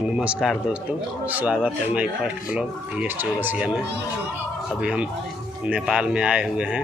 नमस्कार दोस्तों, स्वागत है my first blog T S Chaurasia में। अभी हम नेपाल में आए हुए हैं।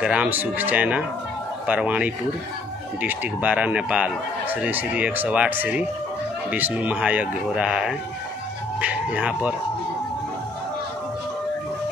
ग्राम सुख चैना परवाणीपुर, डिस्ट्रिक्ट बारा नेपाल। श्री श्री एक सौ आठ श्री विष्णु महायज्ञ हो रहा है। यहाँ पर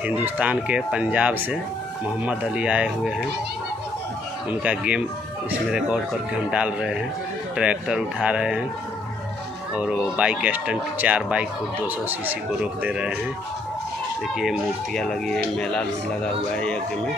हिंदुस्तान के पंजाब से मोहम्मद अली आए हुए हैं। उनका गेम इसमें रिकॉर्ड करके हम डाल रहे हैं। ट्रैक्टर उठा रहे हैं और वो बाइक स्टंट चार बाइक को 200 सीसी को रोक दे रहे हैं। देखिए, मूर्तियाँ लगी है, मेला भी लगा हुआ है यज्ञ में।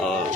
और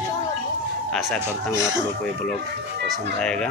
आशा करता हूँ आप लोग को ये ब्लॉग पसंद आएगा।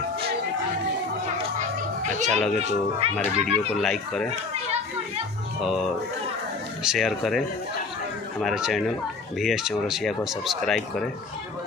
अच्छा लगे तो हमारे वीडियो को लाइक करें और शेयर करें। हमारे चैनल वी एस चौरसिया को सब्सक्राइब करें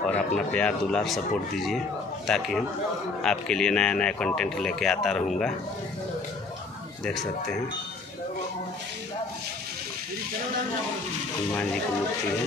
और अपना प्यार, दुलार, सपोर्ट दीजिए, ताकि हम आपके लिए नया नया कंटेंट लेके आता रहूँगा। देख सकते हैं। हनुमान जी की मूर्ति है।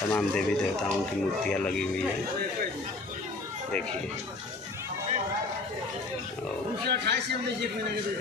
तमाम देवी देवताओं की मूर्तियाँ लगी हुई है। देखिए।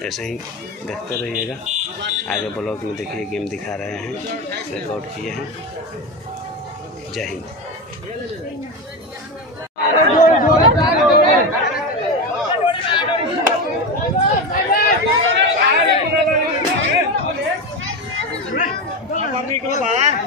ऐसे ही देखते रहिएगा। आगे ब्लॉग में देखिए, गेम दिखा रहे हैं रिकॉर्ड किए हैं। जय हिंद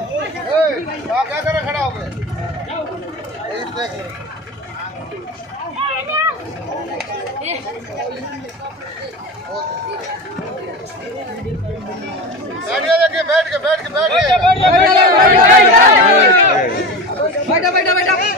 क्या कर खड़ा हो गए देख बैठिए देखिए बैठ के बैठ के बैठ के बैठा बैठा बैठा जय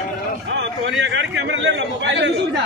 बोलो हमारे घर में भाई अरे इधर बेटा घर में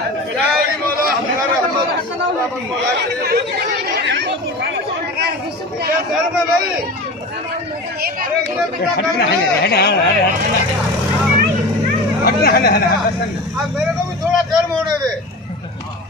अब मेरे को भी थोड़ा गर्म होने दे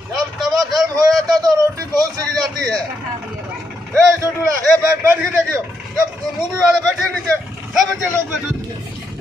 जब तवा गर्म हो जाता तो रोटी बहुत सीख जाती है। ए छोटूला ए, बैठ बैठ के देखियो। जब मूवी वाले बैठे नीचे सब बच्चे लोग बैठे नीचे अब मेरे को भी थोड़ा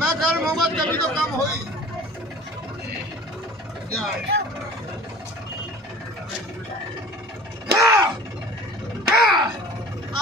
मैं गर्म होगा तभी तो कम क्या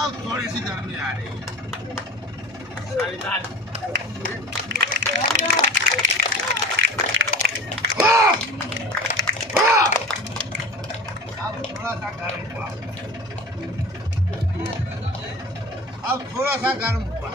अब थोड़ी सी गर्मी आ रही है। अब थोड़ा सा गर्म हुआ अब थोड़ा सा गर्म हुआ।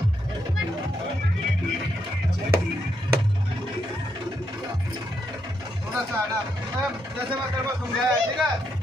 थोड़ा सा ना मैम, जैसे मैं तेरे को समझाया ठीक है?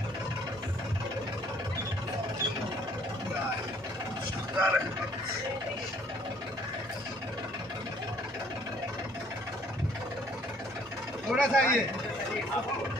थोड़ा सा आइए।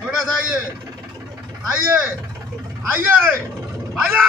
थोड़ा सा आइए। आइए। आइए बेटा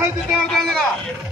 है दम तो क्या डालेगा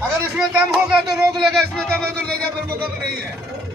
अगर इसमें दम होगा तो रोक लेगा, इसमें दम है तो लेगा फिर वो कम नहीं है।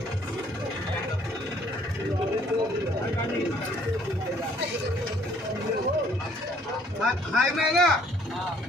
हाई में ना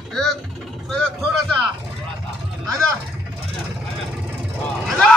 एक पहले थोड़ा सा आजा आजा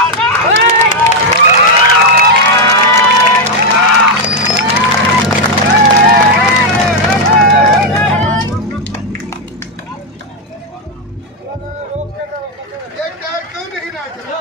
ये टायर क्यों नहीं नाचता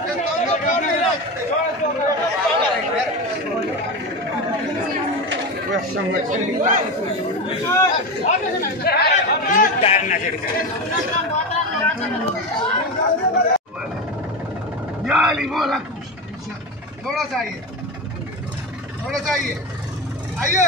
ये दोनों क्यों नहीं नाचते याली बोला कुछ थोड़ा सा आइए थोड़ा सा आइए। आइए।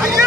आइए।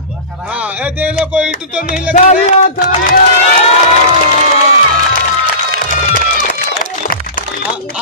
हाँ ये देख लो कोई ईट तो नहीं लगी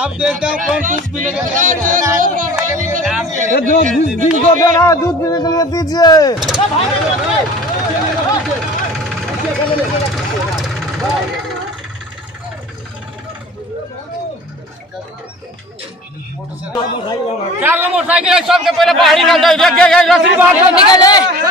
आप देखते हो कौन कुछ भी लगा जो जिनको देना दूध पीने के लिए दीजिए चार मोटरसाइकिल सबके पहले बाहरी कर दो गए रस्सी बाहर निकले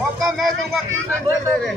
मौका मैं दूँगा हैं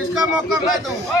इसका मौका मैं दूँगा